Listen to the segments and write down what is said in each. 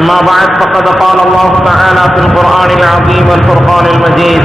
أما بعد فقد قال الله تعالى في القرآن العظيم والفرقان المجيد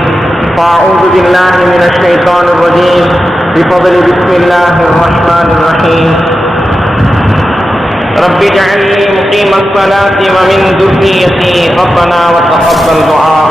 فأعوذ بالله من الشيطان الرجيم. بفضل بسم الله الرحمن الرحيم. رب اجعلني مقيم الصلاة ومن ذريتي ربنا وتقبل دعاء.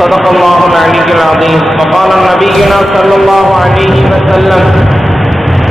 صدق الله العلي العظيم. وقال نبينا صلى الله عليه وسلم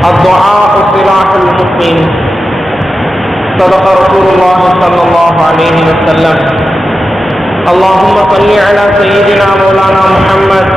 الدعاء سلاح المسلم صدق رسول الله صلى الله عليه وسلم. اللهم صل على سيدنا مولانا محمد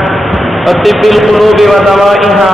وطب القلوب ودوائها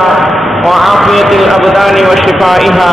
وعافية الأبدان وشفائها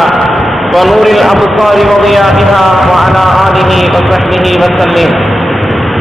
ونور الأبصار وضيائها وعلى آله وصحبه وسلم.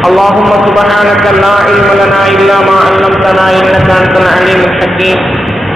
اللهم سبحانك لا علم لنا إلا ما علمتنا إنك أنت العليم الحكيم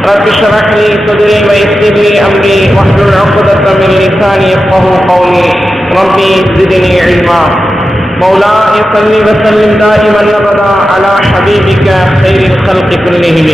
رب اشرح لي صدري ويسر لي أمري واحلل عقدة من لساني يفقه قولي ربي زدني علما مولاي صل وسلم دائما ابدا على حبيبك خير الخلق كلهم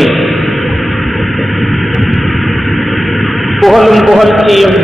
புகழும் புகழ்ச்சியும்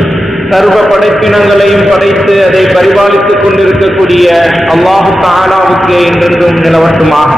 சர்வ படைப்பினங்களையும் படைத்து அதை பரிபாலித்துக் கொண்டிருக்கக்கூடிய அல்லாஹு தாலாவுக்கு என்றென்றும் நிலவட்டுமாக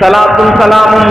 சலாத்தும் சலாமும்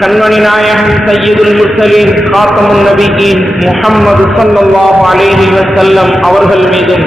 கண்மணி நாயகன் சையீதுல் முர்சலீன் காத்தமுன் நபியின் முஹம்மது ஸல்லல்லாஹு அலேஹி வசல்லம் அவர்கள் மீதும்.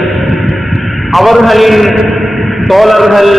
அவர்களின் தோழர்கள்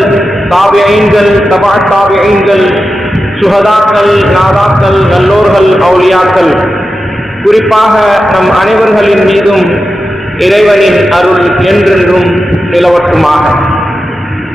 தாபியீன்கள் தபா தாபியீன்கள் சுகதாக்கள் நாதாக்கள் நல்லோர்கள் அவுளியாக்கள். குறிப்பாக நம் அனைவர்களின் மீதும் இறைவனின் அருள் என்றென்றும் நிலவட்டுமாக.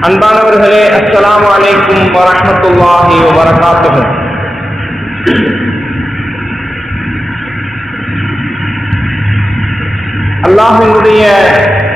அன்பானவர்களே அஸ்லாம் அலைக்கும் வரமத்துல்லாஹி வரகாத்துகள் அல்லாஹினுடைய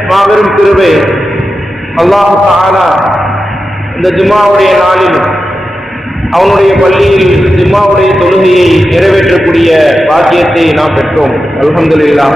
மாபெரும் திருவை அல்லாஹு தாலா இந்த ஜும்மாவுடைய நாளில் அவனுடைய பள்ளியில் ஜும்மாவுடைய தொழுகையை நிறைவேற்றக்கூடிய பாக்கியத்தை நாம் பெற்றோம். அல்ஹம்துலில்லா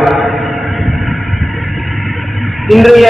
இன்றைய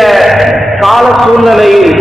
கால சூழ்நிலையில்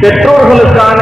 பெற்றோர்களுக்கான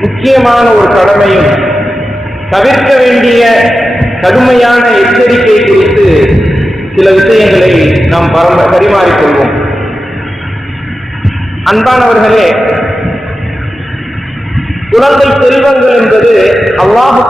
முக்கியமான ஒரு கடமையும் தவிர்க்க வேண்டிய கடுமையான எச்சரிக்கை குறித்து சில விஷயங்களை நாம் பரம பரிமாறிக்கொள்வோம் அன்பானவர்களே குழந்தை செல்வங்கள் என்பது அல்லாஹு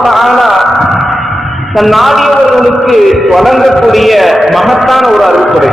தன் நாடியவர்களுக்கு வழங்கக்கூடிய மகத்தான ஒரு அருள்குறை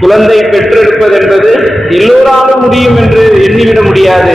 குழந்தை பெற்றெடுப்பது என்பது எல்லோராலும் முடியும் என்று எண்ணிவிட முடியாது.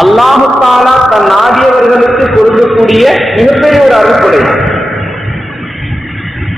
அல்லாஹு தாலா தன் நாடியவர்களுக்கு கொடுக்கக்கூடிய மிகப்பெரிய ஒரு அருள்குறை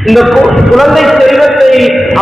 இந்த குழந்தை செல்வத்தை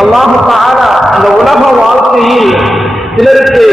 அல்லாஹு தாலா அந்த உலக வாழ்க்கையில் சிலருக்கு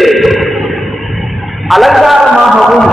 அலங்காரமாகவும்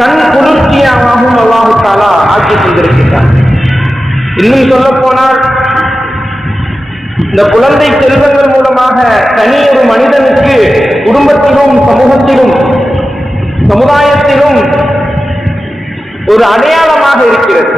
கண் குளிர்ச்சியாகவும் அல்லாஹு தாலா ஆக்கி தந்திருக்கிறார். இன்னும் சொல்ல போனால் இந்த குழந்தை செல்வங்கள் மூலமாக தனி ஒரு மனிதனுக்கு குடும்பத்திலும் சமூகத்திலும் சமுதாயத்திலும் ஒரு அடையாளமாக இருக்கிறது.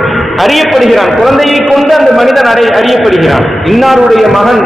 அறியப்படுகிறான். குழந்தையை கொண்டு அந்த மனிதன் அடை அறியப்படுகிறான். இன்னாருடைய மகன்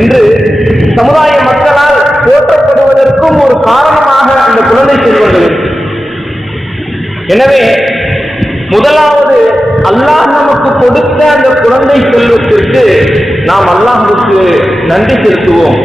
என்று சமுதாய மக்களால் போற்றப்படுவதற்கும் ஒரு காரணமாக அந்த குழந்தை செல்வங்கள் எனவே முதலாவது அல்லாஹ் நமக்கு கொடுத்த அந்த குழந்தை செல்வத்திற்கு நாம் அல்லாஹுக்கு நன்றி செலுத்துவோம்.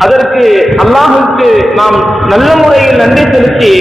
அதற்கு அல்லாஹுக்கு நாம் நல்ல முறையில் நன்றி செலுத்தி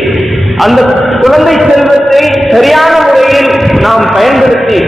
அந்த குழந்தை செல்வத்தை சரியான முறையில் நாம் பயன்படுத்தி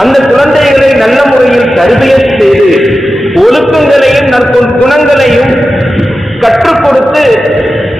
அந்த குழந்தைகளை நல்ல முறையில் தருவியல் செய்து ஒழுக்கங்களையும் நற்கும் குணங்களையும் கற்றுக் கொடுத்து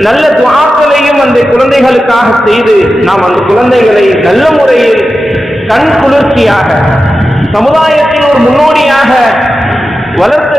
நல்ல துவாக்களையும் அந்த குழந்தைகளுக்காக செய்து நாம் அந்த குழந்தைகளை நல்ல முறையில் கண் குளிர்ச்சியாக சமுதாயத்தின் ஒரு முன்னோடியாக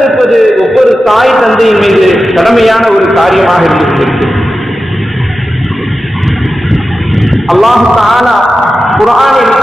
இருப்பது ஒவ்வொரு தாய் தந்தையின் மீது கடமையான ஒரு காரியமாக இருந்திருக்கிறது. அல்லாஹு தாலா குரானில்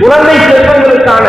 குழந்தை செல்வங்களுக்கான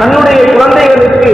தன்னுடைய குழந்தைகளுக்கு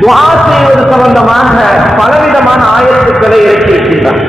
துவா செய்வது சம்பந்தமாக பலவிதமான ஆயத்துக்களை இறக்கியிருக்கின்றார்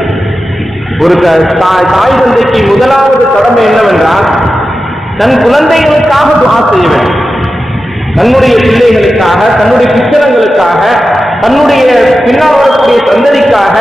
ஒரு தாய் தாய் தந்தைக்கு முதலாவது கடமை என்னவென்றால் தன் குழந்தைகளுக்காக துவா செய்ய வேண்டும். தன்னுடைய பிள்ளைகளுக்காக தன்னுடைய புத்தகங்களுக்காக தன்னுடைய பின்னால் வரக்கூடிய சந்ததிக்காக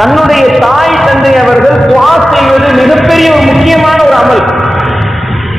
தன்னுடைய தாய் தந்தை அவர்கள் துவா செய்வது மிகப்பெரிய ஒரு முக்கியமான ஒரு அமல்.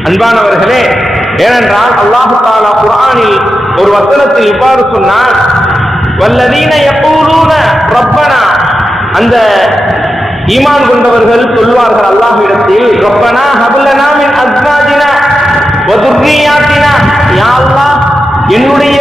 அன்பானவர்களே ஏனென்றால் அல்லாஹு தாலா குரானில் ஒரு வசனத்தில் இவ்வாறு சொன்னார் வல்லதீன யக்கூலூன ரப்பனா. அந்த ஈமான் கொண்டவர்கள் சொல்வார்கள் அல்லாஹ் இடத்தில் ரப்பனா ஹபுல்லனா மின் அஸ்வாஜினா வதுர்ரியாத்தினா யா என்னுடைய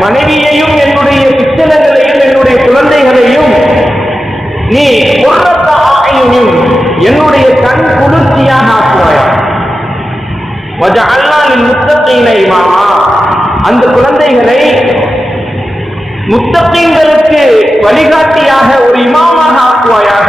மனைவியையும் என்னுடைய பிச்சலங்களையும் என்னுடைய குழந்தைகளையும் நீ குர்ரத்த ஆயுனின் என்னுடைய கண் குளிர்ச்சியாக ஆக்குவாயா? வஜஅல்னா லில் முத்தகீன அந்த குழந்தைகளை முத்தத்தீன்களுக்கு வழிகாட்டியாக ஒரு இமாமாக ஆக்குவாயாக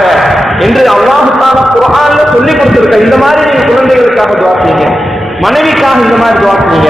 என்று அல்லாஹ் குரான்ல சொல்லிக் சொல்லி கொடுத்திருக்க. இந்த மாதிரி நீங்க குழந்தைகளுக்காக துவாக்குறீங்க மனைவிக்காக இந்த மாதிரி துவாக்குறீங்க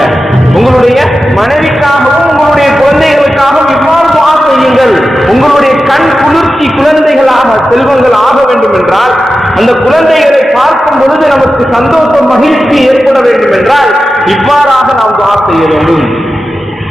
உங்களுடைய மனைவிக்காகவும் உங்களுடைய குழந்தைகளுக்காகவும் இவ்வாறு துவா செய்யுங்கள். உங்களுடைய கண் குளிர்ச்சி குழந்தைகளாக செல்வங்கள் ஆக வேண்டும் என்றால் அந்த குழந்தைகளை பார்க்கும் பொழுது நமக்கு சந்தோஷம் மகிழ்ச்சி ஏற்பட வேண்டும் என்றால் இவ்வாறாக நாம் துவா செய்ய வேண்டும்.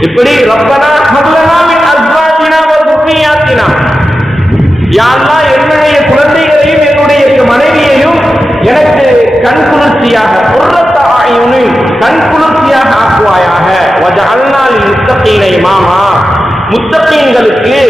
இப்படி ரப்பனா ஹப்லனா மின் அஸ்வாஜினா வ துர்ரியாத்தினா என்னுடைய குழந்தைகளையும் என்னுடைய மனைவியையும் எனக்கு கண் குளிர்ச்சியாக குர்ரத்த கண் குளிர்ச்சியாக ஆக்குவாயாக வஜஅல்னா மாமா. முத்தகீன இமாமா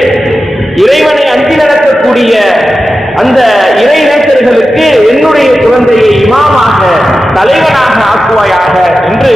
இறைவனை அஞ்சி நடக்கக்கூடிய அந்த இறை நேசர்களுக்கு என்னுடைய குழந்தையை இமாமாக தலைவனாக ஆக்குவாயாக என்று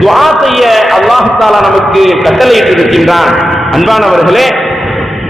துவா செய்ய அல்லாஹாலா நமக்கு கட்டளையிட்டிருக்கின்றான். அன்பானவர்களே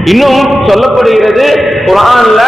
இன்னும் சொல்லப்படுகிறது குரான்ல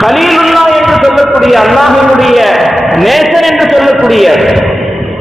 ஹலீலுல்லா என்று சொல்லக்கூடிய அல்லாஹினுடைய நேசர் என்று சொல்லக்கூடிய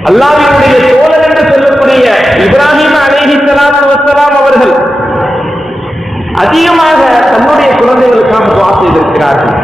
அல்லாவினுடைய தோழர் என்று சொல்லக்கூடிய இப்ராஹிம் அலேஹிசலாம் ஸலாத்து அவர்கள் அதிகமாக தன்னுடைய குழந்தைகளுக்காக துவா செய்திருக்கிறார்கள்.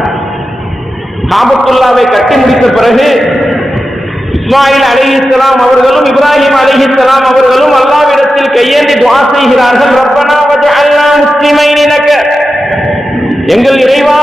காபத்துல்லாவை கட்டி முடித்த பிறகு இஸ்மாயில் அலிஹிஸ்லாம் அவர்களும் இப்ராஹிம் அலிஹிஸ்லாம் அவர்களும் அல்லாவிடத்தில் கையேந்தி துவா செய்கிறார்கள். ரப்பனா வஜஅல்னா முஸ்லிமைன் எங்கள் இறைவா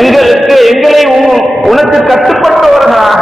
எங்களுக்கு எங்களை உனக்கு கட்டுப்பட்டவர்களாக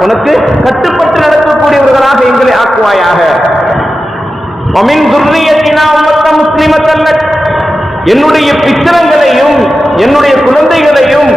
உனக்கு கட்டுப்பட்டு நடக்கக்கூடியவர்களாக எங்களை ஆக்குவாயாக. என்னுடைய பித்திரங்களையும் என்னுடைய குழந்தைகளையும்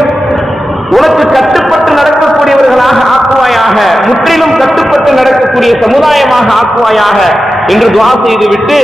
உனக்கு கட்டுப்பட்டு நடக்கக்கூடியவர்களாக ஆக்குவாயாக. முற்றிலும் கட்டுப்பட்டு நடக்கக்கூடிய சமுதாயமாக ஆக்குவாயாக என்று துவா செய்துவிட்டு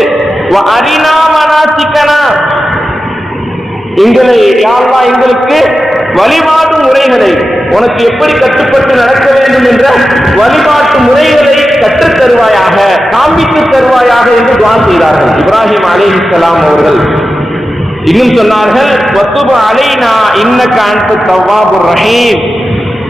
"வ அரினா எங்களை யாழ்லா எங்களுக்கு வழிபாட்டு முறைகளை உனக்கு எப்படி கட்டுப்பட்டு நடக்க வேண்டும் என்ற வழிபாட்டு முறைகளை கற்றுத் தருவாயாக காண்பித்து தருவாயாக என்று துவா செய்தார்கள். இப்ராஹிம் அலைஹிஸ்ஸலாம் அவர்கள். இன்னும் சொன்னார்கள் வத்துபு அலைனா இன்னக்க அன்து தவ்வாபுர் ரஹீம்.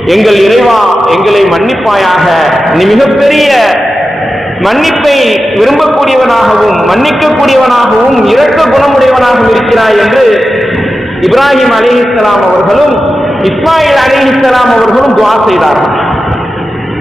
எங்கள் இறைவா எங்களை மன்னிப்பாயாக. நீ மிகப்பெரிய மன்னிப்பை விரும்பக்கூடியவனாகவும் மன்னிக்கக்கூடியவனாகவும் இரக்க குணமுடையவனாகவும் இருக்கிறாய் என்று இப்ராஹிம் அலிஹிஸ்லாம் அவர்களும் இஸ்மாயில் அலிஹிஸ்லாம் அவர்களும் துவா செய்தார்கள்.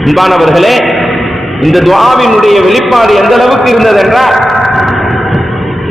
அன்பானவர்களே இந்த துவாவினுடைய வெளிப்பாடு எந்த அளவுக்கு இருந்தது என்றால்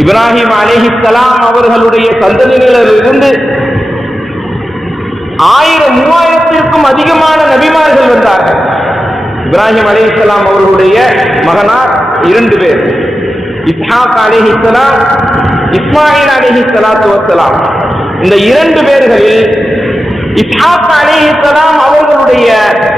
இப்ராஹிம் அலிஹிஸ்லாம் அவர்களுடைய சந்ததிகளிலிருந்து ஆயிரம் மூவாயிரத்திற்கும் அதிகமான நபிமார்கள் வந்தார்கள். இப்ராஹிம் அலிஹிஸ்லாம் அவர்களுடைய மகனார் இரண்டு பேர் இஸ்ஹாக் அலிஹிஸ்லாம் இஸ்மாயில் அலிஹி சலாத்து வசலாம் இந்த இரண்டு பேர்களில் இஸ்ஹாக் அலிஹிஸ்லாம் அவர்களுடைய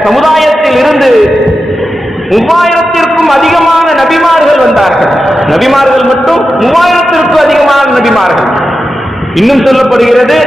சமுதாயத்தில் இருந்து மூவாயிரத்திற்கும் அதிகமான நபிமார்கள் வந்தார்கள். நபிமார்கள் மட்டும் மூவாயிரத்திற்கும் அதிகமான நபிமார்கள். இன்னும் சொல்லப்படுகிறது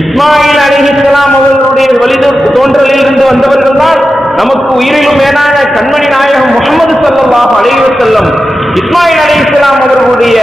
இஸ்மாயில் அலிஹிஸ்லாம் அவர்களுடைய வலித தோன்றலில் இருந்து வந்தவர்கள் தான் நமக்கு உயிரிலும் மேலான கண்மணி நாயகம் முகமது சல்லாஹ் அலைவசல்லம் இஸ்மாயில் அலி இஸ்லாம் அவர்களுடைய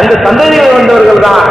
அந்த சந்ததியில் வந்தவர்கள் தான்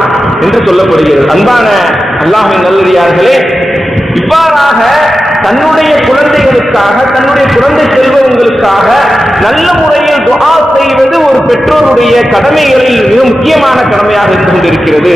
என்று சொல்லப்படுகிறது. அன்பான அல்லாஹின் நல்லடியார்களே இவ்வாறாக தன்னுடைய குழந்தைகளுக்காக தன்னுடைய குழந்தை செல்வங்களுக்காக நல்ல முறையில் துஆ செய்வது ஒரு பெற்றோருடைய கடமைகளில் மிக முக்கியமான கடமையாக இருந்து கொண்டிருக்கிறது.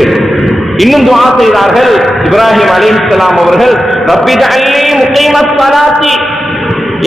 இன்னும் துவா செய்தார்கள் இப்ராஹிம் அலைஹிஸ்ஸலாம் அவர்கள் ரப்பி ஜஅல்னி முகீமஸ் ஸலாத்தி.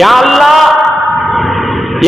யா அல்லாஹ்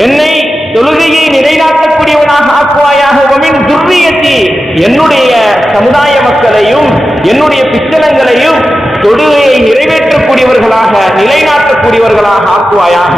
என்னை தொழுகையை நிலைநாட்டக்கூடியவனாக ஆக்குவாயாக வமின் துர்ரியத்தி. என்னுடைய சமுதாய மக்களையும் என்னுடைய பிச்சலங்களையும் தொழுகையை நிறைவேற்றக்கூடியவர்களாக நிலைநாட்டக்கூடியவர்களாக ஆக்குவாயாக.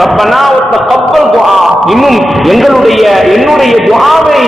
ரப்பனா ஒத்த கப்பல் துஆ இன்னும் எங்களுடைய என்னுடைய துவாவை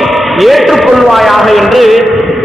ஏற்றுக்கொள்வாயாக என்று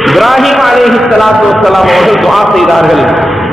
இப்ராஹிம் அலேஹி சலாத்து வலாம் அவர்கள் துவா செய்தார்கள்.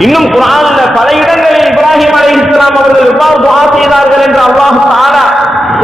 இன்னும் குர்ஆன்ல பல இடங்களில் இப்ராஹிம் அலைஹிஸ்ஸலாம் அவர்கள் எவ்வாறு துவா செய்தார்கள் என்று அல்லாஹ் தாரா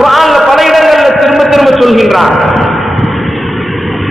குரான்ல பல இடங்கள்ல திரும்ப திரும்ப சொல்கின்றான்.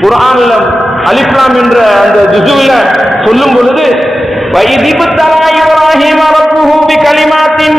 குரான்ல அலிஃப்லாம் என்ற அந்த ஜுசுவில சொல்லும் பொழுது வைதிபுத்தலா இப்ராஹிம் ரப்புஹு பிகலிமாத்தின்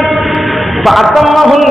அத்தம்மகுன்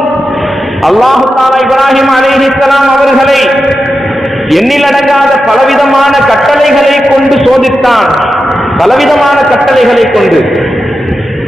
அல்லாஹு தாலா இப்ராஹிம் அலைஹிஸ்ஸலாம் அவர்களை எண்ணிலடங்காத பலவிதமான கட்டளைகளை கொண்டு சோதித்தான். பலவிதமான கட்டளைகளை கொண்டு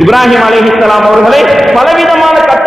இப்ராஹிம் அலைஹிஸ்ஸலாம் அவர்களை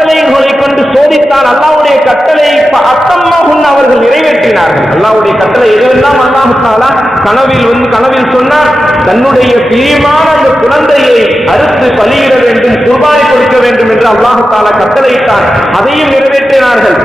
கட்டளைகளை கொண்டு சோதித்தான் அல்லாவுடைய கட்டளை அத்தம்மகுன் அவர்கள் நிறைவேற்றினார்கள். அல்லாவுடைய கட்டளை எதுவெல்லாம் அல்லாஹாலா கனவில் வந்து கனவில் சொன்னார்? தன்னுடைய பிரியமான அந்த குழந்தையை அறுத்து பலியிட வேண்டும் குர்பானை கொடுக்க வேண்டும் என்று அல்லாஹாலா கட்டளையிட்டான் அதையும் நிறைவேற்றினார்கள்.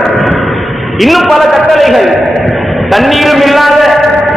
இன்னும் பல கட்டளைகள். தண்ணீரும் இல்லாத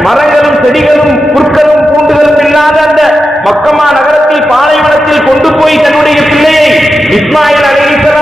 மரங்களும் செடிகளும் புற்களும் பூண்டுகளும் இல்லாத அந்த மக்கமா நகரத்தில் பாலைவனத்தில் கொண்டு போய் தன்னுடைய பிள்ளையை இஸ்மாயில் அலிசலாம்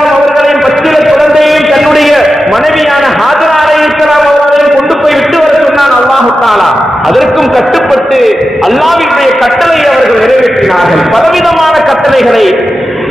தன்னுடைய மனைவியான ஹாஜரா அலிசலாம் அவர்களையும் கொண்டு போய் விட்டு வர சொன்னான் அல்லாஹு தாலா அதற்கும் கட்டுப்பட்டு அல்லாவினுடைய கட்டளை அவர்கள் நிறைவேற்றினார்கள். பலவிதமான கட்டளைகளை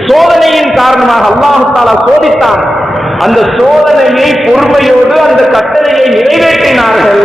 சோதனையின் காரணமாக அல்லாஹு தாலா சோதித்தான். அந்த சோதனையை பொறுமையோடு அந்த கட்டளையை நிறைவேற்றினார்கள்.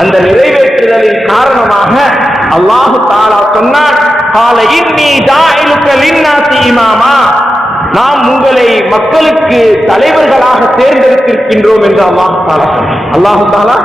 அந்த நிறைவேற்றுதலின் காரணமாக அல்லாஹு தாலா சொன்னார் கால இன்னி ஜாயிலுக்க இமாமா. நாம் உங்களை மக்களுக்கு தலைவர்களாக தேர்ந்தெடுத்திருக்கின்றோம் என்று அல்லாஹு தாலா அல்லாஹு தாலா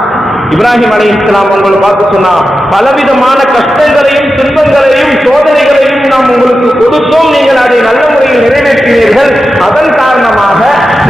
இப்ராஹிம் அலை இஸ்லாம் உங்களை பார்த்து சொன்னா பலவிதமான கஷ்டங்களையும் துன்பங்களையும் சோதனைகளையும் நாம் உங்களுக்கு கொடுத்தோம். நீங்கள் அதை நல்ல முறையில் நிறைவேற்றினீர்கள். அதன் காரணமாக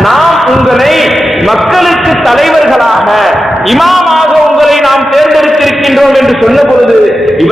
நாம் உங்களை மக்களுக்கு தலைவர்களாக இமாமாக உங்களை நாம் தேர்ந்தெடுத்திருக்கின்றோம் என்று சொன்ன பொழுது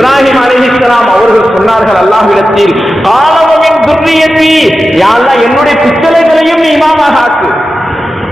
இப்ராஹிம் அலிஹிஸ்லாம் அவர்கள் சொன்னார்கள் அல்லாஹ்விடத்தில் ஆலவமின் துர்ரியத்தி யாழ்லா என்னுடைய பித்தளைகளையும் நீ இமாமாக ஆக்கு.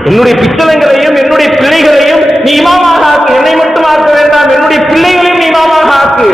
என்னுடைய பிச்சளங்களையும் என்னுடைய பிள்ளைகளையும் நீ இமாமாக ஆக்கு. என்னை மட்டும் ஆக்க வேண்டாம் என்னுடைய பிள்ளைகளையும் நீ இமாமாக ஆக்கு.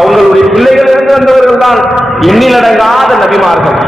அவங்களுடைய பிள்ளைகள் இருந்து வந்தவர்கள் தான் எண்ணிலடங்காத நபிமார்கள்.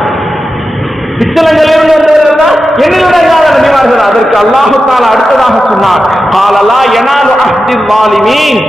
பிச்சளங்கள் வந்தவர்கள் தான் எண்ணிலடங்காத நபிமார்கள். அதற்கு அல்லாஹுத்தால் அடுத்ததாக சொன்னார் காலலா எனாலு அஹ்தி வாலிமீன்.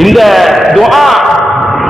இந்த துவா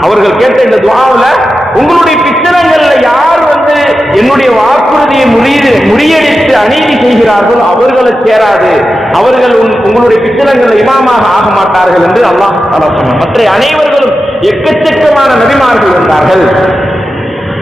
அவர்கள் கேட்ட இந்த துவாவில் உங்களுடைய பிச்சளங்கள்ல யார் வந்து என்னுடைய வாக்குறுதியை முடியுது முறியடித்து அநீதி செய்கிறார்களோ அவர்களை சேராது. அவர்கள் உன்- உங்களுடைய பிச்சளங்கள்ல இமாமாக ஆக மாட்டார்கள் என்று அல்லாஹ் சொன்னார் மற்ற அனைவர்களும் எக்கச்சக்கமான நபிமார்கள் இருந்தார்கள்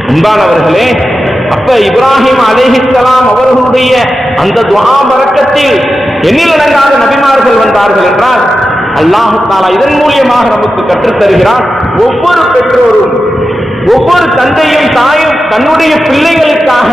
அன்பானவர்களே அப்ப இப்ராஹிம் அலைஹிஸ்ஸலாம் அவர்களுடைய அந்த துவா பரக்கத்தில் எண்ணிலடங்காத நபிமார்கள் வந்தார்கள் என்றால் அல்லாஹத்தாலா இதன் மூலியமாக நமக்கு கற்றுத்தருகிறான். ஒவ்வொரு பெற்றோரும் ஒவ்வொரு தந்தையும் தாயும் தன்னுடைய பிள்ளைகளுக்காக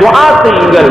துவா செய்யுங்கள்.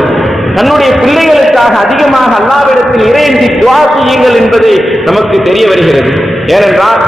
தன்னுடைய பிள்ளைகளுக்காக அதிகமாக அல்லாவிடத்தில் இறைஞ்சி துவா செய்யுங்கள் என்பது நமக்கு தெரிய வருகிறது. ஏனென்றால்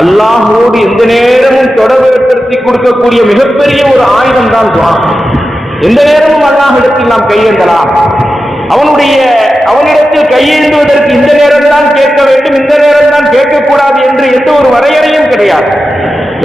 அல்லாஹோடு எந்த நேரமும் தொடர்பு ஏற்படுத்தி கொடுக்கக்கூடிய மிகப்பெரிய ஒரு ஆயுதம் தான் துவா எந்த நேரமும் அல்லாஹிடத்தில் நாம் கையேந்தலாம். அவனுடைய அவனிடத்தில் கையேந்துவதற்கு இந்த நேரம் தான் கேட்க வேண்டும் இந்த நேரம் தான் கேட்கக்கூடாது என்று எந்த ஒரு வரையறையும் கிடையாது.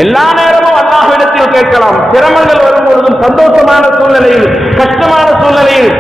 எல்லா நேரமும் அல்லாஹ்விடத்தில் கேட்கலாம். சிரமங்கள் வரும்பொழுதும் சந்தோஷமான சூழ்நிலையில் கஷ்டமான சூழ்நிலையில்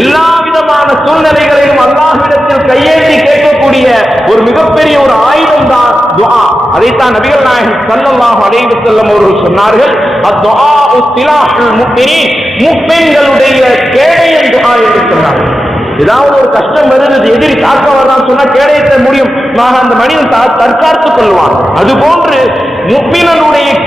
எல்லா விதமான சூழ்நிலைகளிலும் அல்லாஹ்விடத்தில் கையேந்தி கேட்கக்கூடிய ஒரு மிகப்பெரிய ஒரு ஆயுதம் தான் துஆ. அதைத்தான் நபிகள் நாயகம் ஸல்லல்லாஹு அலைஹி வஸல்லம் அவர்கள் சொன்னார்கள் அத்வா உஸ்திலாஹுல் முஃமினீன் முஃமின்களுடைய கேடயம் துஆ என்று சொன்னார்கள். ஏதாவது ஒரு கஷ்டம் வருது எதிரி தாக்க வரலாம் சொன்னா கேடயத்தை முடியும். ஆக அந்த மனிதன் தா- தற்காத்துக் கொள்வான். அது போன்று முப்பினனுடைய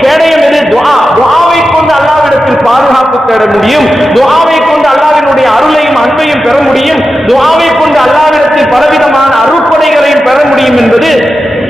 கேடயம் எது? துவா துவாவை கொண்டு அல்லாவிடத்தில் பாதுகாப்பு தேட முடியும். துவாவை கொண்டு அல்லாவினுடைய அருளையும் அன்பையும் பெற முடியும். துவாவை கொண்டு அல்லாவிடத்தில் பலவிதமான அருட்படைகளையும் பெற முடியும் என்பது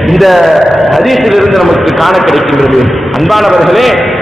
இந்த ஹதீஸிலிருந்து நமக்கு காண கிடைக்கின்றது. அன்பானவர்களே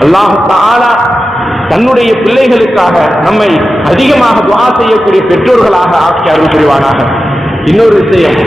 அல்லாஹ் தாலா தன்னுடைய பிள்ளைகளுக்காக நம்மை அதிகமாக துவா செய்யக்கூடிய பெற்றோர்களாக ஆக்கி அருள் புரிவானாக இன்னொரு விஷயம்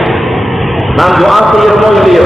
நாம் துவா செய்யறோமோ இல்லையோ?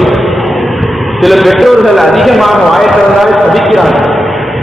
சில பெற்றோர்கள் அதிகமாக வாயை சதிக்கிறாங்க சபிக்கிறாங்க.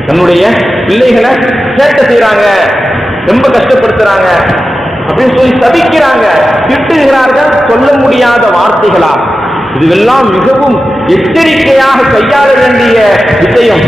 தன்னுடைய பிள்ளைகளை சேட்டை செய்யறாங்க ரொம்ப கஷ்டப்படுத்துறாங்க அப்படின்னு சொல்லி சபிக்கிறாங்க. திட்டுகிறார்கள் சொல்ல முடியாத வார்த்தைகளா இதுவெல்லாம் மிகவும் எச்சரிக்கையாக கையாள வேண்டிய விஷயம்.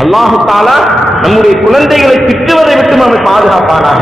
அல்லாஹுத்தாலா நம்முடைய குழந்தைகளை திட்டுவதை விட்டு நம்மை பாதுகாப்பானாக.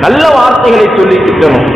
நல்ல வார்த்தைகளை சொல்லி திட்டணும்.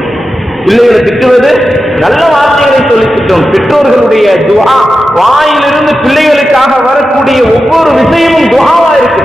பிள்ளைகளை திட்டுவது நல்ல வார்த்தைகளை சொல்லி திட்டணும். பெற்றோர்களுடைய துவா வாயிலிருந்து பிள்ளைகளுக்காக வரக்கூடிய ஒவ்வொரு விஷயமும் துவாவா இருக்கு.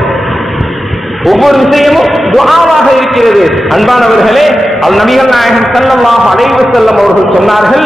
ஒவ்வொரு விஷயமும் துவாவாக இருக்கிறது. அன்பானவர்களே அல் நபிகள் நாயகன் செல்லமாக அலைஹி செல்லம் அவர்கள் சொன்னார்கள்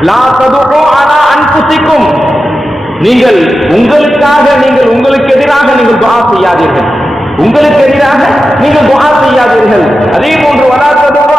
லா ததுகோ ஆனா அன்புசிக்கும் நீங்கள் உங்களுக்காக நீங்கள் உங்களுக்கு எதிராக நீங்கள் துவா செய்யாதீர்கள். உங்களுக்கு எதிராக நீங்கள் துவா செய்யாதீர்கள். அதே போன்று வலா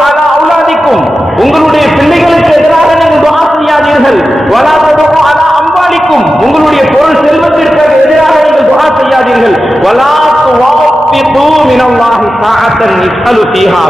ஆனால் அவுலாதிக்கும். உங்களுடைய பிள்ளைகளுக்கு எதிராக நீங்கள் துவா செய்யாதீர்கள். வலா ஆனால் அலா உங்களுடைய பொருள் செல்வத்திற்கு எதிராக நீங்கள் துவா செய்யாதீர்கள். வலா துவாஃபிது மினல்லாஹி சாத்தன் நிசலு ஃபீஹா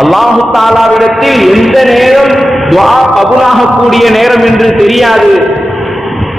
அல்லாஹு தாலாவிடத்தில் எந்த நேரம் துஆ கபூலாகக்கூடிய நேரம் என்று தெரியாது.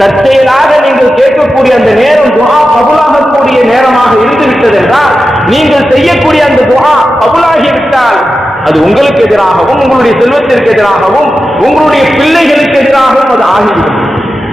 தற்செயலாக நீங்கள் கேட்கக்கூடிய அந்த நேரம் துஆ கபூலாகக்கூடிய நேரமாக இருந்துவிட்டது என்றால் நீங்கள் செய்யக்கூடிய அந்த துஆ கபூலாகி விட்டால் அது உங்களுக்கு எதிராகவும் உங்களுடைய செல்வத்திற்கு எதிராகவும் உங்களுடைய பிள்ளைகளுக்கு எதிராகவும் அது ஆகிவிடும்.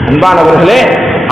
அன்பானவர்களே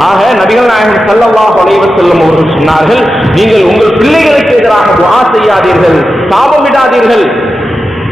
ஆக நபிகள் நாயகம் ஸல்லல்லாஹு அலைஹி செல்லும் அவர்கள் சொன்னார்கள் நீங்கள் உங்கள் பிள்ளைகளுக்கு எதிராக துவா செய்யாதீர்கள் சாபமிடாதீர்கள்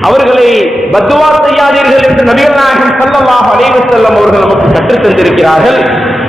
அவர்களை பத்துவா செய்யாதீர்கள் என்று நபிகள் நாயகம் ஸல்லல்லாஹு அலைவ செல்லம் அவர்கள் கற்றுத் தந்திருக்கிறார்கள்.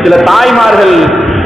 சில தாய்மார்கள்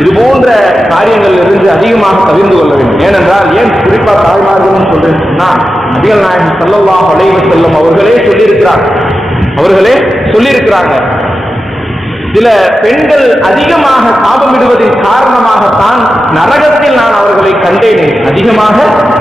இது போன்ற காரியங்கள் இருந்து அதிகமாக பகிர்ந்து கொள்ள வேண்டும். ஏனென்றால் ஏன் குறிப்பா தாய்மார்கள் சொல்றேன்னு சொன்னா நபிகள் நாயகம் ஸல்லல்லாஹு அலைஹி செல்லும் அவர்களே சொல்லியிருக்கிறார் அவர்களே சொல்லியிருக்கிறாங்க. சில பெண்கள் அதிகமாக சாபமிடுவதின் காரணமாகத்தான் நரகத்தில் நான் அவர்களை கண்டேனே. அதிகமாக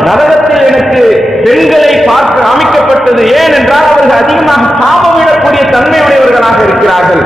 நரகத்தில் எனக்கு பெண்களை பார்க்க அமைக்கப்பட்டது ஏன் என்றால் அவர்கள் அதிகமாக சாபமிடக்கூடிய தன்மையுடையவர்களாக இருக்கிறார்கள்.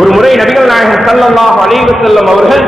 ஒரு முறை நபிகள் நாயகன் சல்லாஹ் அலைஹி செல்லம் அவர்கள்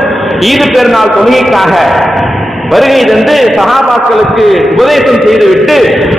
ஈது பெருநாள் தொழுகைக்காக வருகை தந்து சகாபாக்களுக்கு உபதேசம் செய்துவிட்டு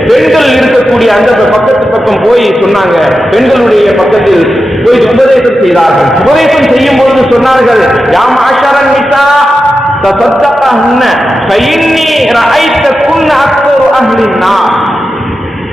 பெண்கள் இருக்கக்கூடிய அந்த பக்கத்து பக்கம் போய் சொன்னாங்க. பெண்களுடைய பக்கத்தில் போய் உபதேசம் செய்தார்கள். உபதேசம் செய்யும் பொழுது சொன்னார்கள் யாம் ஆஷாரன் நிசா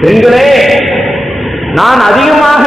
பெண்களே நான் அதிகமாக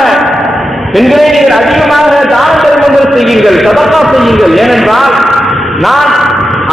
பெண்களே நீங்கள் அதிகமாக தான தர்மங்கள் செய்யுங்கள் சதக்கா செய்யுங்கள். ஏனென்றால் நான்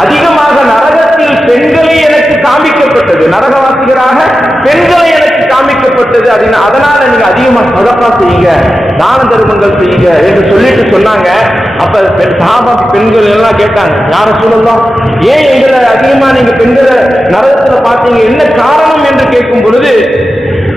அதிகமாக நரகத்தில் பெண்களை எனக்கு காமிக்கப்பட்டது நரகவாசிகராக பெண்களை எனக்கு காமிக்கப்பட்டது அப்படின்னு அதனால நீங்க அதிகமா சதப்பா செய்யுங்க தான தர்மங்கள் செய்யுங்க என்று சொல்லிட்டு சொன்னாங்க. அப்ப பெண் சாபா பெண்கள் எல்லாம் கேட்டாங்க. யார சொல்லலாம்? ஏன் எங்களை அதிகமா நீங்க பெண்களை நரகத்துல பார்த்தீங்க? என்ன காரணம் என்று கேட்கும் பொழுது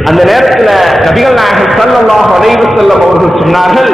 அந்த நேரத்தில் நபிகள் நாயகர் சல்லாஹ் அலைவு செல்லம் அவர்கள் சொன்னார்கள்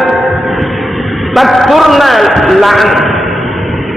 தத்துர்ன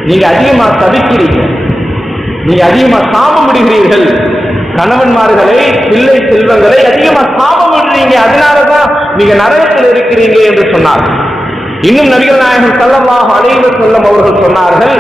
நீங்க அதிகமா தவிக்கிறீங்க. நீங்க அதிகமா சாபம் விடுகிறீர்கள். கணவன்மார்களை பிள்ளை செல்வங்களை அதிகமா சாபம் விடுறீங்க. அதனாலதான் நீங்க நரகத்தில் இருக்கிறீங்க என்று சொன்னார் இன்னும் நபிகள் நாயகம் ஸல்லல்லாஹு அலைவு செல்லம் அவர்கள் சொன்னார்கள்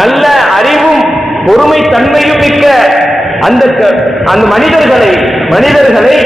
நல்ல அறிவும் பொறுமை தன்மையும் மிக்க அந்த அந்த மனிதர்களை மனிதர்களை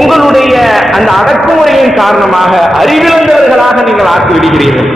உங்களுடைய அந்த அடக்குமுறையின் காரணமாக அறிவிழந்தவர்களாக நீங்கள் ஆக்கி விடுகிறீர்கள்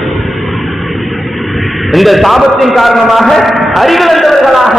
இந்த சாபத்தின் காரணமாக அறிவிழந்தவர்களாக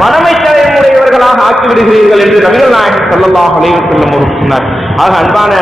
மனமை தலைமுறையவர்களாக ஆக்கிவிடுகிறீர்கள் என்று நபிகள் நாயகம் சொல்லலாம் அலைவர் செல்லும் ஒரு சொன்னார். ஆக அன்பான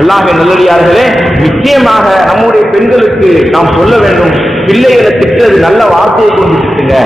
அல்லாஹ்வின் நல்லடியார்களே நிச்சயமாக நம்முடைய பெண்களுக்கு நாம் சொல்ல வேண்டும் பிள்ளைகளை திட்டுறது நல்ல வார்த்தையை கொண்டு திட்டுங்க.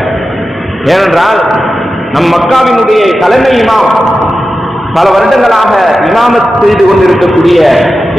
ஏனென்றால் நம் மக்காவினுடைய தலைமை இமாம் பல வருடங்களாக இமாமத் செய்து கொண்டிருக்கக்கூடிய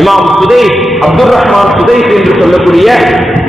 இமாம் சுதை அப்துல் ரஹ்மான் சுதை என்று சொல்லக்கூடிய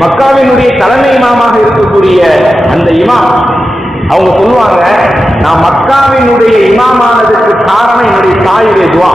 மக்காவினுடைய தலைமை இமாமாக இருக்கக்கூடிய அந்த இமாம் அவங்க சொல்லுவாங்க நான் மக்காவினுடைய இமாமானதுக்கு காரணம் என்னுடைய தாயுடைய துவா.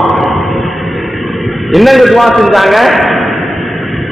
என்னங்க துவா செஞ்சாங்க?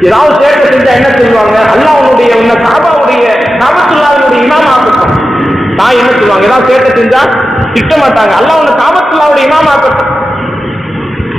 ஏதாவது சேர்க்க செஞ்சா என்ன சொல்லுவாங்க அல்லாஹ் உன்னுடைய உன்னை காபாவுடைய காபத்துல்லாவினுடைய இமாம் ஆக்கட்டும். தாய் என்ன சொல்லுவாங்க? ஏதாவது சேர்க்க செஞ்சா திட்ட மாட்டாங்க அல்லாஹ் உன்னை காபத்துல்லாவுடைய இமாம் ஆக்கட்டும்.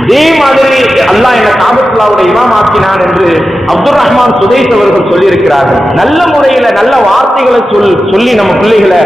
இதே மாதிரி அல்லாஹ் என்ன காபத்துல்லாவுடைய இமாம் ஆக்கினான் என்று அப்துல் ரஹ்மான் சுதேஷ் அவர்கள் சொல்லியிருக்கிறார்கள். நல்ல முறையில நல்ல வார்த்தைகளை சொல் சொல்லி நம்ம பிள்ளைகளை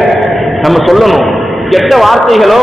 நம்ம சொல்லணும். கெட்ட வார்த்தைகளோ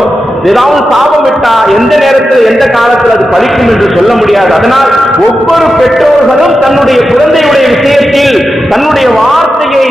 ஏதாவது சாபம் விட்டா எந்த நேரத்தில் எந்த காலத்தில் அது பலிக்கும் என்று சொல்ல முடியாது. அதனால் ஒவ்வொரு பெற்றோர்களும் தன்னுடைய குழந்தையுடைய விஷயத்தில் தன்னுடைய வார்த்தையை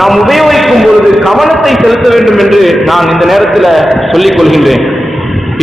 நாம் உபயோகிக்கும் பொழுது கவனத்தை செலுத்த வேண்டும் என்று நான் இந்த நேரத்தில் சொல்லிக் கொள்கின்றேன்.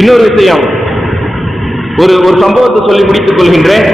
இன்னொரு விஷயம் ஒரு ஒரு சம்பவத்தை சொல்லி முடித்துக் கொள்கின்றேன்.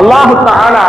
அல்லாஹு தாலா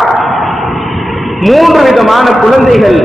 மூன்று விதமான குழந்தைகள்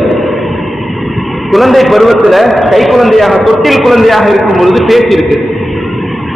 குழந்தை பருவத்துல கை குழந்தையாக தொட்டில் குழந்தையாக இருக்கும் பொழுது பேசியிருக்கு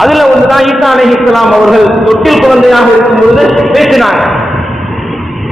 அதுல ஒன்றுதான் ஈசா அலைஹி இஸ்லாம் அவர்கள் தொட்டில் குழந்தையாக இருக்கும் பொழுது பேசினாங்க.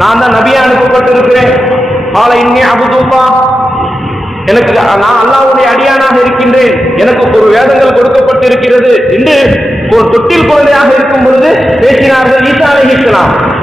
நான் தான் நபியா அனுப்பப்பட்டிருக்கிறேன். கால இன்னே அபுதூப்பா எனக்கு நான் அல்லாவுடைய அடியானாக இருக்கின்றேன். எனக்கு ஒரு வேதங்கள் கொடுக்கப்பட்டிருக்கிறது. என்று ஒரு தொட்டில் குழந்தையாக இருக்கும் பொழுது பேசினார்கள் ஈசா ஈசலாம்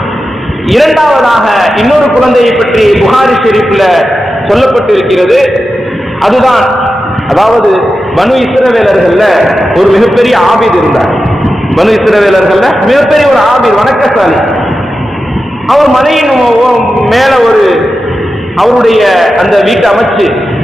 இரண்டாவதாக இன்னொரு குழந்தையை பற்றி புகாரி ஷெரீஃப்ல சொல்லப்பட்டிருக்கிறது. அதுதான் அதாவது மனு இஸ்ரவேலர்கள்ல ஒரு மிகப்பெரிய ஆபீர் இருந்தார். மனு இஸ்ரவேலர்கள்ல மிகப்பெரிய ஒரு ஆபீர் வணக்கசாலி. அவர் மலையின் ஓ- மேல ஒரு அவருடைய அந்த வீட்டை அமைச்சு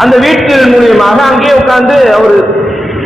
அந்த வீட்டின் மூலியமாக அங்கே உட்கார்ந்து அவர்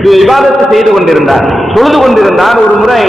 விவாதத்தை செய்து கொண்டிருந்தார். தொழுது கொண்டிருந்தார். ஒரு முறை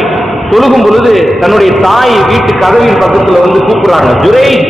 தொழுகும் பொழுது தன்னுடைய தாய் வீட்டு கதவின் பக்கத்துல வந்து கூப்பிடுறாங்க. ஜுரை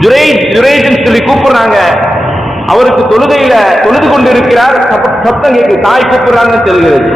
ஜுரை ஜுரேஜ்னு சொல்லி கூப்பிடுறாங்க. அவருக்கு தொழுகையில தொழுது கொண்டிருக்கிறார். சப்ப- சத்தம் கேட்கு தாய் கூப்பிடுறாங்கன்னு சொல்கிறது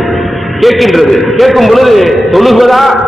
கேட்கின்றது. கேட்கும் பொழுது தொழுகுதா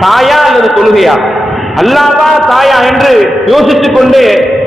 தாயா அல்லது தொழுகையா? அல்லாதா தாயா என்று யோசித்துக் கொண்டு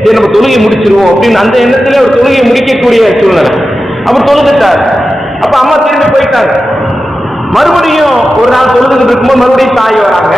சரி நம்ம தொழுகை முடிச்சிருவோம் அப்படின்னு அந்த எண்ணத்துல ஒரு தொழுகையை முடிக்கக்கூடிய சூழ்நிலை. அவர் தொழுதுட்டார். அப்ப அம்மா திரும்பி போயிட்டாங்க. மறுபடியும் ஒரு நாள் தொழுதுகிட்டு இருக்கும்போது மறுபடியும் தாய் வராங்க.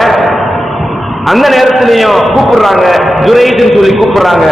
அந்த நேரத்திலையும் கூப்பிடுறாங்க. ஜுரைதுன்னு சொல்லி கூப்பிடுறாங்க.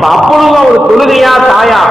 அப்பொழுதும் ஒரு தொழுகையா தாயா?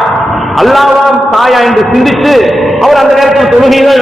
அல்லாவா தாயா என்று சிந்தித்து அவர் அந்த நேரத்தில் தொழுகையை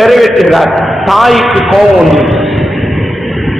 நிறைவேற்றுகிறார். தாய்க்கு கோபம் ஒன்று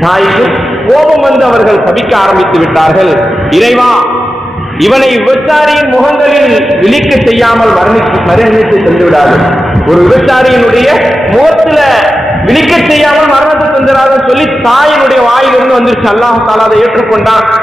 தாய்க்கு கோபம் வந்து அவர்கள் சபிக்க ஆரம்பித்து விட்டார்கள். இறைவா இவனை விபச்சாரியின் முகங்களில் விழிக்க செய்யாமல் மரணித்து மரணித்து சென்று விடாது ஒரு விபச்சாரியினுடைய முகத்துல விழிக்க செய்யாமல் மரணத்தை தந்துடாத சொல்லி தாயினுடைய வாயிலிருந்து வந்துருச்சு. அல்லாஹ் தாலா அதை ஏற்றுக்கொண்டான்.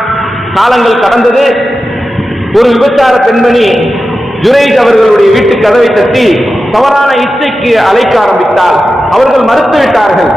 காலங்கள் கடந்தது. ஒரு விபச்சார பெண்மணி ஜுரேஜ் அவர்களுடைய வீட்டு கதவை தட்டி தவறான இச்சைக்கு அழைக்க ஆரம்பித்தால் அவர்கள் மறுத்து விட்டார்கள்.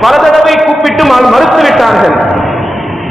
பல தடவை கூப்பிட்டு ம- மறுத்து விட்டார்கள்.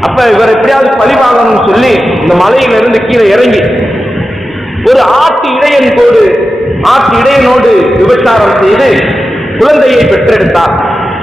அப்ப இவர் எப்படியாவது பழி வாங்கணும்னு சொல்லி இந்த மலையிலிருந்து கீழே இறங்கி ஒரு ஆட்டு இடையன் கோடு ஆட்டு இடையனோடு விபச்சாரம் செய்து குழந்தையை பெற்றெடுத்தார்.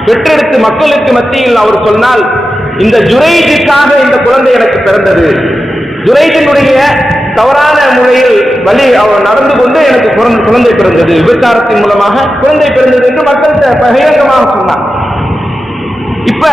பெற்றெடுத்து மக்களுக்கு மத்தியில் அவர் சொன்னால் இந்த ஜுரைஜுக்காக இந்த குழந்தை எனக்கு பிறந்தது. ஜுரைஜினுடைய தவறான முறையில் வழி அவர் நடந்து கொண்டு எனக்கு குழந்தை- குழந்தை பிறந்தது. விபச்சாரத்தின் மூலமாக குழந்தை பிறந்தது என்று மக்கள் பகிரங்கமாக சொன்னார். இப்ப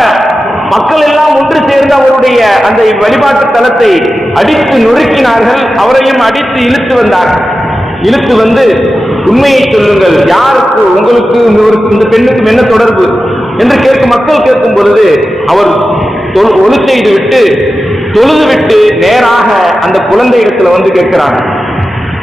மக்கள் எல்லாம் ஒன்று சேர்ந்து அவருடைய அந்த வழிபாட்டு தலத்தை அடித்து நொறுக்கினார்கள் அவரையும் அடித்து இழுத்து வந்தார்கள். இழுத்து வந்து உண்மையை சொல்லுங்கள் யாருக்கு உங்களுக்கு இந்த பெண்ணுக்கும் என்ன தொடர்பு? என்று கேட்கும் மக்கள் கேட்கும் பொழுது அவர் தொழு- செய்து விட்டு தொழுது விட்டு நேராக அந்த குழந்தை இடத்துல வந்து கேட்கிறாங்க.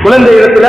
குழந்தை இடத்துல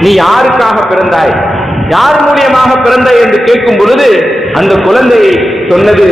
நீ யாருக்காக பிறந்தாய்? யார் மூலியமாக பிறந்த என்று கேட்கும் பொழுது அந்த குழந்தை சொன்னது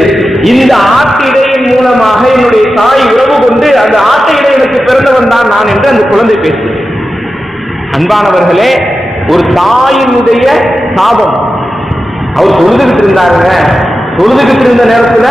இந்த ஆட்டிடையின் மூலமாக என்னுடைய தாய் உறவு கொண்டு அந்த ஆட்டையிட எனக்கு பிறந்தவன் தான் நான் என்று அந்த குழந்தை பேசுது. அன்பானவர்களே ஒரு தாயினுடைய சாபம். அவர் தொழுதுகிட்டு இருந்தாருங்க. தொழுதுகிட்டு இருந்த நேரத்துல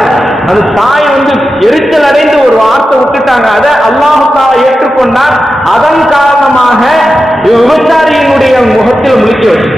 அந்த தாய் வந்து எரிச்சல் அடைந்து ஒரு வார்த்தை விட்டுட்டாங்க. அதை அல்லாஹால ஏற்றுக்கொண்டார் அதன் காரணமாக விபச்சாரியினுடைய முகத்தில் முழிக்க வச்சு.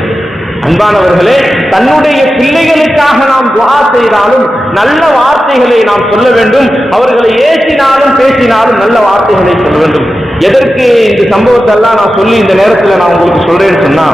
அன்பானவர்களே தன்னுடைய பிள்ளைகளுக்காக நாம் துவா செய்தாலும் நல்ல வார்த்தைகளை நாம் சொல்ல வேண்டும். அவர்களை ஏசினாலும் பேசினாலும் நல்ல வார்த்தைகளை சொல்ல வேண்டும். எதற்கு இந்த சம்பவத்தை எல்லாம் நான் சொல்லி இந்த நேரத்தில் நான் உங்களுக்கு சொல்றேன்னு சொன்னா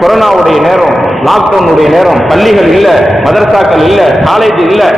கொரோனாவுடைய நேரம் லாக்டவுனுடைய நேரம் பள்ளிகள் இல்லை மதரசாக்கள் இல்லை காலேஜ் இல்லை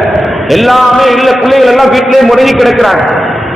எல்லாமே இல்லை. பிள்ளைகள் எல்லாம் வீட்டிலேயே முடங்கி கிடக்கிறாங்க.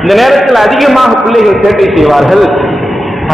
இந்த நேரத்தில் அதிகமாக பிள்ளைகள் சேட்டை செய்வார்கள்.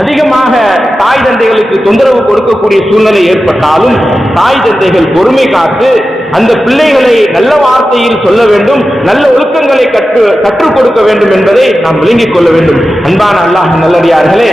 அதிகமாக தாய் தந்தைகளுக்கு தொந்தரவு கொடுக்கக்கூடிய சூழ்நிலை ஏற்பட்டாலும் தாய் தந்தைகள் பொறுமை காத்து அந்த பிள்ளைகளை நல்ல வார்த்தையில் சொல்ல வேண்டும் நல்ல ஒழுக்கங்களை கற்று கற்றுக் கொடுக்க வேண்டும் என்பதை நாம் விளங்கிக் கொள்ள வேண்டும். அன்பான அல்லாஹ் நல்லடியார்களே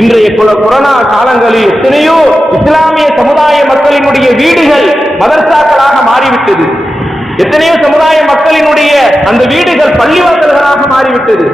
இன்றைய கொரோனா காலங்களில் எத்தனையோ இஸ்லாமிய சமுதாய மக்களினுடைய வீடுகள் மதர்சாக்களாக மாறிவிட்டது. எத்தனையோ சமுதாய மக்களினுடைய அந்த வீடுகள் பள்ளிவாசல்களாக மாறிவிட்டது.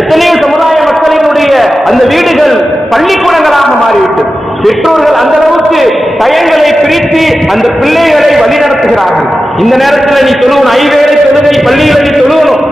எத்தனையோ சமுதாய மக்களினுடைய அந்த வீடுகள் பள்ளிக்கூடங்களாக மாறிவிட்டது. பெற்றோர்கள் அந்த அளவுக்கு பயங்களை பிரித்து அந்த பிள்ளைகளை வழிநடத்துகிறார்கள். இந்த நேரத்தில் நீ தொழுவணும் ஐவேளை தொழுகை பள்ளியில் நீ தொழுவணும்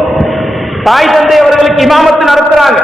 தாய் தந்தை அவர்களுக்கு இமாமத்து நடத்துறாங்க.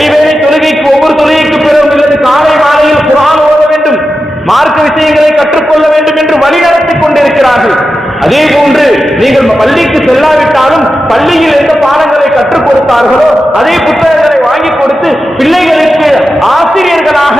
ஐவேளை தொழுகைக்கு ஒவ்வொரு தொழுகைக்கு பிறகு காலை மாலையில் குரான் ஓத வேண்டும். மார்க்க விஷயங்களை கற்றுக்கொள்ள வேண்டும் என்று வழிநடத்திக் கொண்டிருக்கிறார்கள். அதே போன்று நீங்கள் பள்ளிக்கு செல்லாவிட்டாலும் பள்ளியில் எந்த பாடங்களை கற்றுக் கொடுத்தார்களோ அதே புத்தகங்களை வாங்கி கொடுத்து பிள்ளைகளுக்கு ஆசிரியர்களாக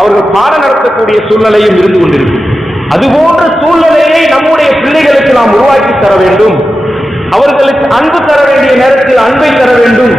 அவர்கள் பாடம் நடத்தக்கூடிய சூழ்நிலையும் இருந்து கொண்டிருக்கும் அதுபோன்ற சூழ்நிலையை நம்முடைய பிள்ளைகளுக்கு நாம் உருவாக்கி தர வேண்டும். அவர்களுக்கு அன்பு தர வேண்டிய நேரத்தில் அன்பை தர வேண்டும்.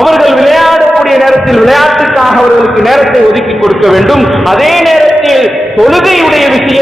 அவர்கள் விளையாடக்கூடிய நேரத்தில் விளையாட்டுக்காக அவர்களுக்கு நேரத்தை ஒதுக்கி கொடுக்க வேண்டும். அதே நேரத்தில் தொழுகையுடைய விஷயம்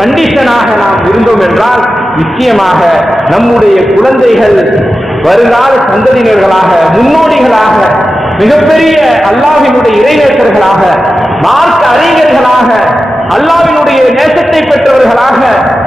கண்டிஷனாக நாம் இருந்தோம் என்றால் நிச்சயமாக நம்முடைய குழந்தைகள் வருங்கால சந்ததியினர்களாக முன்னோடிகளாக மிகப்பெரிய அல்லாவினுடைய இறைநேசர்களாக மார்க்க அறிஞர்களாக அல்லாவினுடைய நேசத்தை பெற்றவர்களாக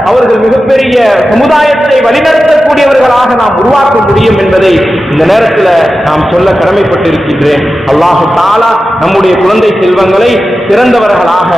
அவர்கள் மிகப்பெரிய சமுதாயத்தை வழிநடத்தக்கூடியவர்களாக நாம் உருவாக்க முடியும் என்பதை இந்த நேரத்தில் நாம் சொல்ல கடமைப்பட்டிருக்கின்றேன். அல்லாஹு தாலா நம்முடைய குழந்தை செல்வங்களை சிறந்தவர்களாக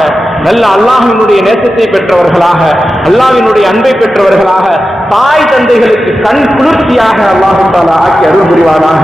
நல்ல அல்லாஹினுடைய நேசத்தை பெற்றவர்களாக அல்லாவினுடைய அன்பை பெற்றவர்களாக தாய் தந்தைகளுக்கு கண் குளிர்ச்சியாக அல்லாஹு தாலா ஆக்கி அருள் புரிவானாக.